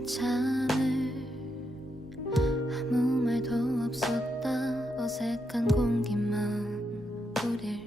한참을 아무 말도 없었다. 어색한 공기만 우릴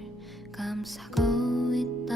감싸고 있다.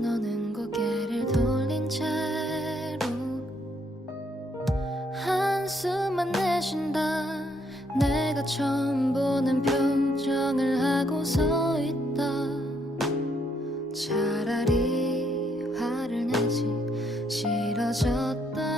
너는 고개를 돌린 채로 한숨만 내쉰다. 내가 처음 보는 표정을 하고 서 있다. 차라리 화를 내지 싫어졌다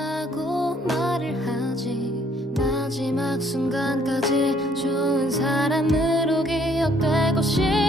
순간까지 좋은 사람으로 기억되고 싶었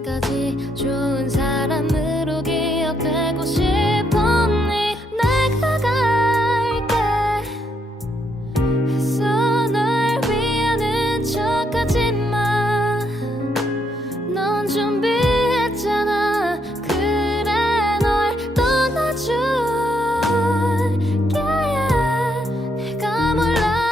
지금까지 좋은 사람